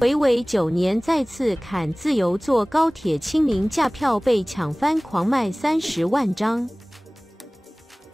回违九年再次砍自由坐高铁清明价票被抢翻，狂卖三十万张。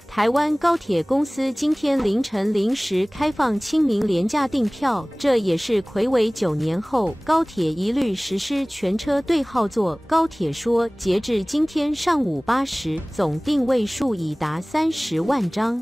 台湾高铁公司今天凌晨零时开放清明廉价订票，这也是魁违九年后高铁一律实施全车对号座。高铁说，截至今天上午八时，总定位数已达三十万张。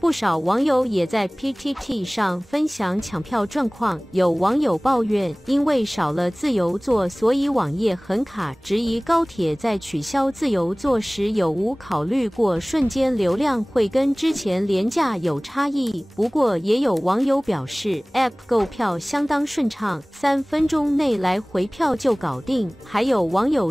不少网友也在 PTT 上分享抢票状况，有网友抱怨，因为少了自由座，所以网页很卡，质疑高铁在取消自由座时有无考虑过瞬间流量会跟之前廉价有差异。不过，也有网友表示，App 购票相当顺畅，三分钟内来回票就搞定。还有网友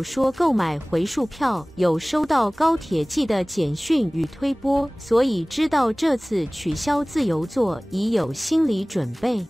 说，购买回数票有收到高铁寄的简讯与推播，所以知道这。次取消自由座已有心理准备。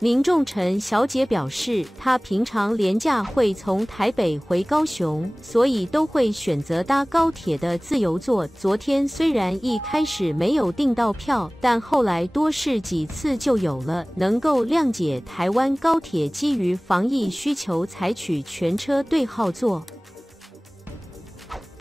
民众陈小姐表示，她平常廉价会从台北回高雄，所以都会选择搭高铁的自由座。昨天虽然一开始没有订到票，但后来多试几次就有了，能够谅解台湾高铁基于防疫需求采取全车对号座。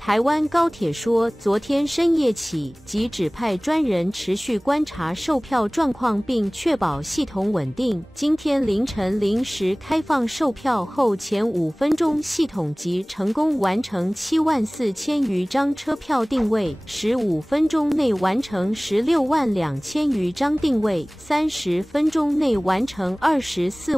台湾高铁说，昨天深夜起即指派专人持续观察售票状况，并确保系统稳定。今天凌晨零时开放售票后，前五分钟系统即成功完成七万四千余张车票定位，十五分钟内完成十六万两千余张定位，三十分钟内完成二十四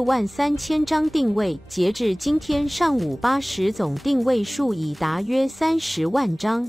万三千张定位。截至今天上午八时，总定位数已达约三十。十万张。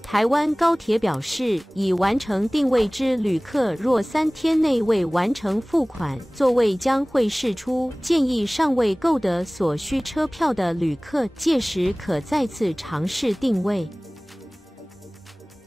台湾高铁表示，已完成定位之旅客，若三天内未完成付款，座位将会释出。建议尚未购得所需车票的旅客，届时可再次尝试定位。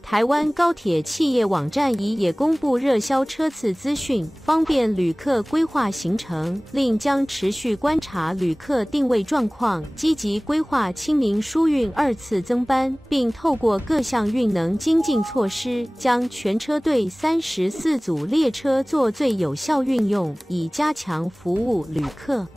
台湾高铁企业网站已也公布热销车次资讯，方便旅客规划行程。另将持续观察旅客定位状况，积极规划清明疏运二次增班，并透过各项运能精进措施，将全车队三十四组列车做最有效运用，以加强服务旅客。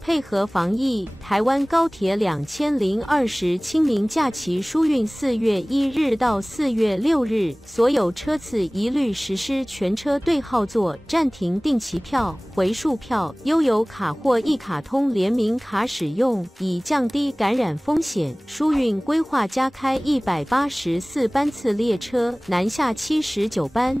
配合防疫，台湾高铁两千零二十清明假期疏运四月一日到四月六日，所有车次一律实施全车对号座，暂停定期票、回数票、悠游卡或一卡通联名卡使用，以降低感染风险。疏运规划加开一百八十四班次列车，南下七十九班，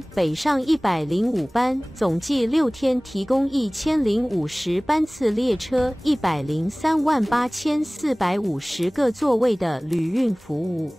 北上一百零五班，总计六天提供一千零五十班次列车。一百零三万八千四百五十个座位的旅运服务。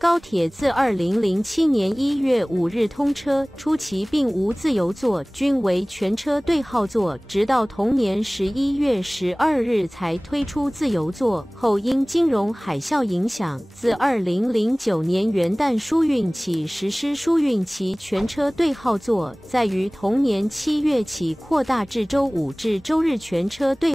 高铁自二零零七年一月五日通车初期，并无自由座，均为全车对号座，直到同年十一月十二日才推出自由座。后因金融海啸影响，自二零零九年元旦疏运起实施疏运期全车对号座，在于同年七月起扩大至周五至周日全车对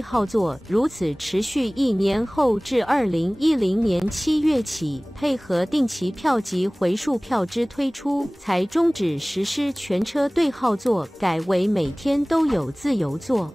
号座，如此持续一年后，至二零一零年七月起配合定期。其票及回数票之推出，才终止实施全车对号座，改为每天都有自由座。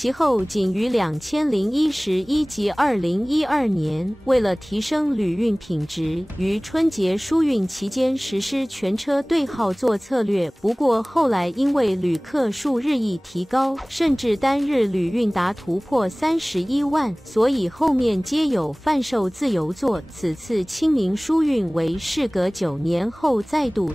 其后，仅于两千零一十一及二零一二年，为了提升旅运品质，于春节疏运期间实施全车对号座策略。不过后来因为旅客数日益提高，甚至单日旅运达突破三十一万，所以后面皆有贩售自由座。此次清明疏运为事隔九年后再度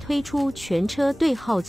推出全车对号。